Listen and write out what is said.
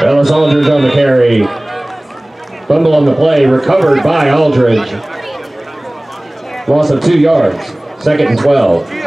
Ellis Aldridge on the carry. Bundle on the play, recovered by Aldridge. Loss of two yards, second and 12.